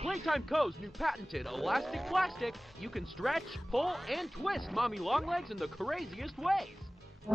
Playtime Co.'s new patented elastic plastic, you can stretch, pull, and twist Mommy Longlegs in the craziest ways.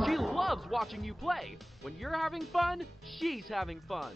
She loves watching you play. When you're having fun, she's having fun.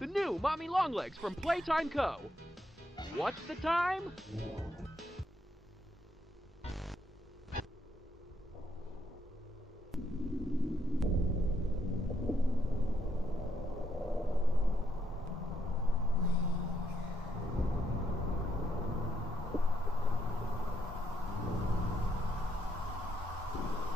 The new Mommy Longlegs from Playtime Co. What's the time?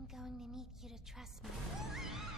I'm going to need you to trust me.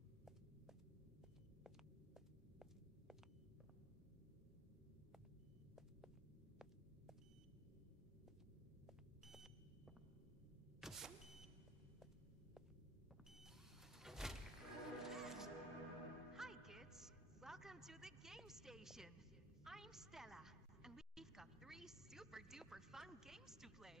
games to play.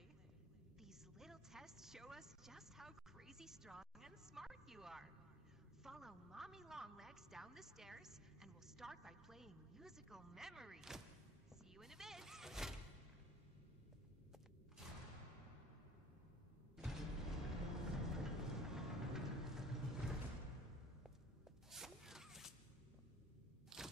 These little tests show us just how crazy strong and smart you are. Follow Mommy Longlegs down the stairs, and we'll start by playing musical memory. See you in a bit.